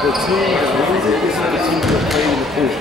the team that wins it isn't the team that played in the pool.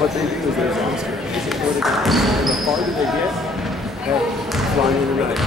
What they do is there's on-screen. This is where they go. And the farther they get, that flying in the night.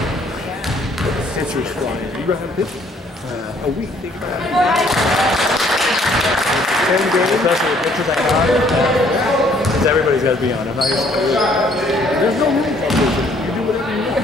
Pitchers flying. You have a pitcher? a week. Think about it. Ten games. Especially the pictures I got. Because everybody's got to be on. I'm not just. There's no rules on pitching. You can do whatever you want.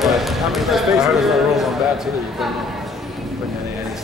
But I mean, let's face I heard it. there's no rules on that too. You can put in any innings.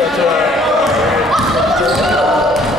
That's uh,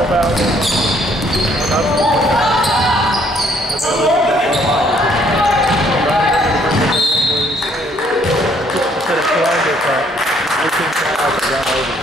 about Instead of calendar cut, we can cut out the run over.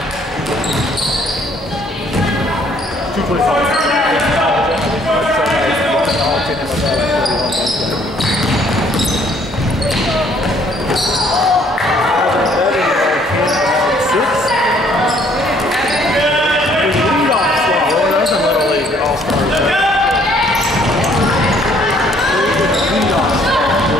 Two twenty-five. That's a little league all-star.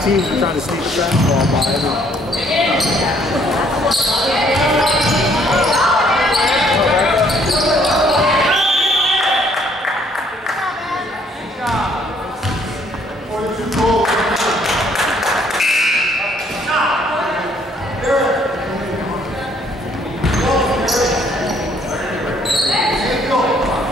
Teams are trying to sneak a fastball by him.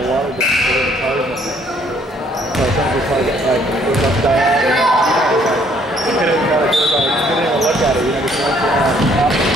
Sad water gun, put the cars. So I think it's like, like, it was up diagonal, you know, it's like, you even, like, like, couldn't even look at it, you know, just went around, off the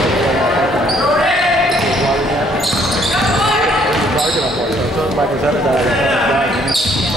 road, going I to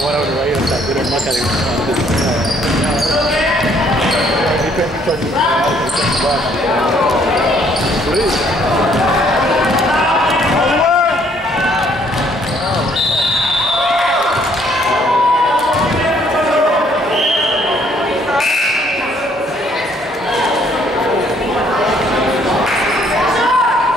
went over to radio and said, didn't look at it, know, just, you know, know, to.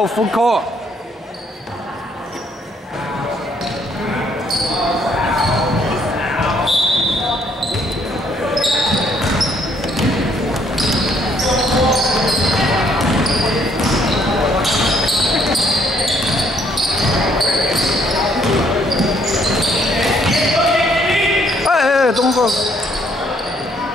Go full court.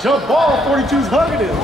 Jump ball, 42's hugging him.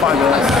Five minutes.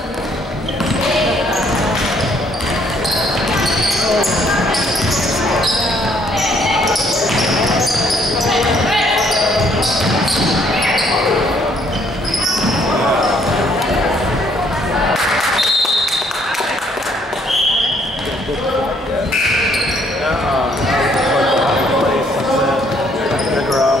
Figure out.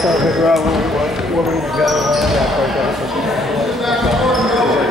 Trying to figure out where, where, where we need to go. Yeah, first off, it's like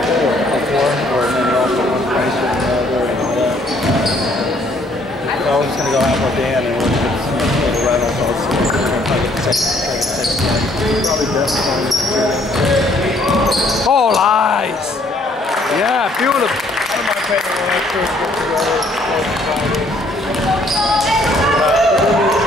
four, a four, or then you're also one place and another and all that. So I was just gonna go out with Dan and we're gonna get some of the rentals. I'll see if we can try to get the same, try to get the same. Probably definitely. All eyes. Yeah, beautiful. I don't mind paying a little extra to get together. Either way, you're not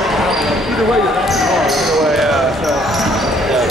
tomorrow. Either way, yeah. So, uh, yeah.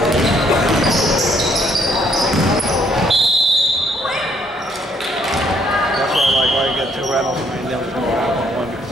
That's why I like why you get two rentals. I mean, then we can go out on one because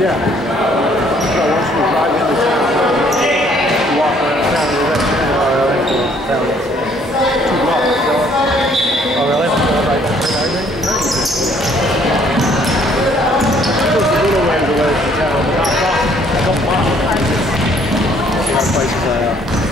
yeah. So once you drive into town, you walk around town, you're that town. Oh, really? Town is two blocks. So, oh, really? So, like, I think It's a little ways away from town, but not far. A couple miles. See our places uh,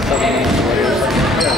seven minutes away or something. Yeah.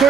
So,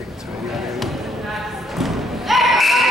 tickets for you.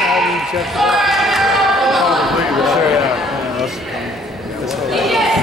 I'll be checking. Sure, yeah. yeah